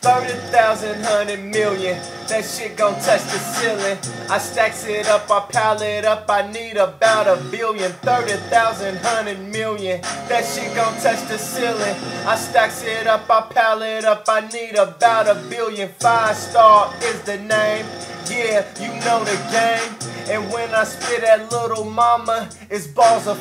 30,000, 100 million. That shit gon' touch the ceiling. I stacks it up, I pile it up. I need about a billion. 30,000, 100 million. That shit gon' touch the ceiling. I stacks it up, I pile it up. I need about a billion. Five star is the name. Yeah, you know the game. And when I spit at little mama, it's balls of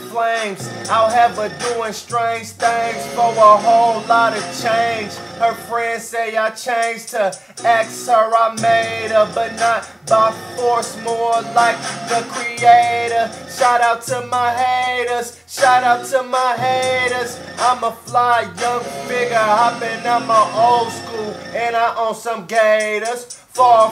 flames. I'll have her doing strange things for a whole lot of change. Her friends say I changed her. Ask her I made her, but not by force, more like the creator. Shout out to my haters. Shout out to my haters. I'm a fly young figure hopping out my old school, and I own some gators. Far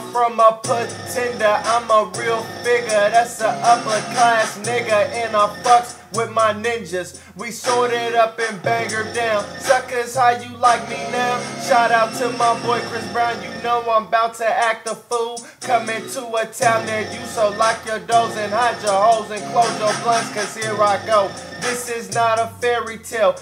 from a pretender, I'm a real figure. That's a upper class nigga, and I fucks with my ninjas. We sorted up and banger down. Suckers, how you like me now? Shout out to my boy Chris Brown. You know I'm about to act a fool. Coming to a town near you, so lock your doors and hide your holes and close your blunts, cause here I go. This is not a fairy tale.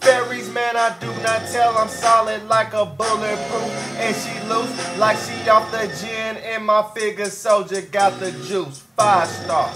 Fairies, man, I do not tell. I'm solid like a bulletproof. And she loose like she off the gin. And my figure soldier got the juice. Five star.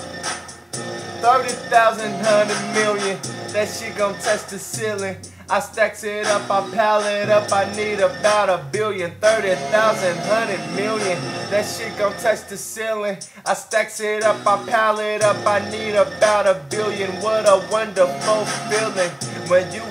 30,000, 100 million. That shit gon' touch the ceiling. I stacks it up, I pile it up, I need about a billion, 30,000, 100 million. That shit gon' touch the ceiling. I stacks it up, I pile it up, I need about a billion. What a wonderful feeling when you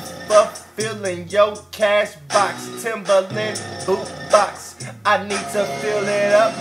fulfilling your cash box, Timberland boot box. I need to fill it up.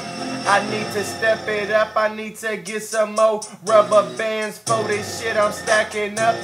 I need to step it up. I need to get some more rubber bands for this shit I'm stacking up.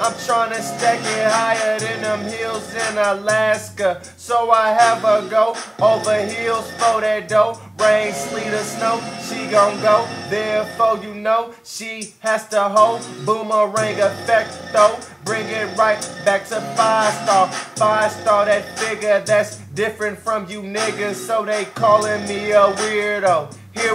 I'm trying to stack it higher than them hills in Alaska. So I have a go over hills for that dough. Rain, sleet, or snow, she gon' go. Therefore, you know she has to hold boomerang effect though. Bring it right back to five star. Five star, that figure that's different from you niggas. So they calling me a weirdo. Here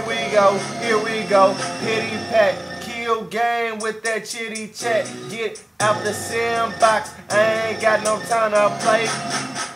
we go, here we go. Pity pat, kill game with that chitty chat. Get out the sandbox. I ain't got no time to play.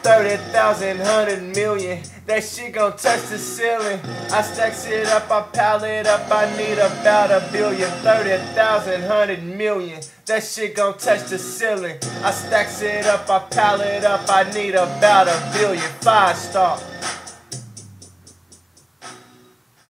30,000, 100 million. That shit gon' touch the ceiling. I stacks it up, I pile it up. I need about a billion. 30,000, 100 million. That shit gon' touch the ceiling. I stacks it up, I pile it up. I need about a billion. Five star.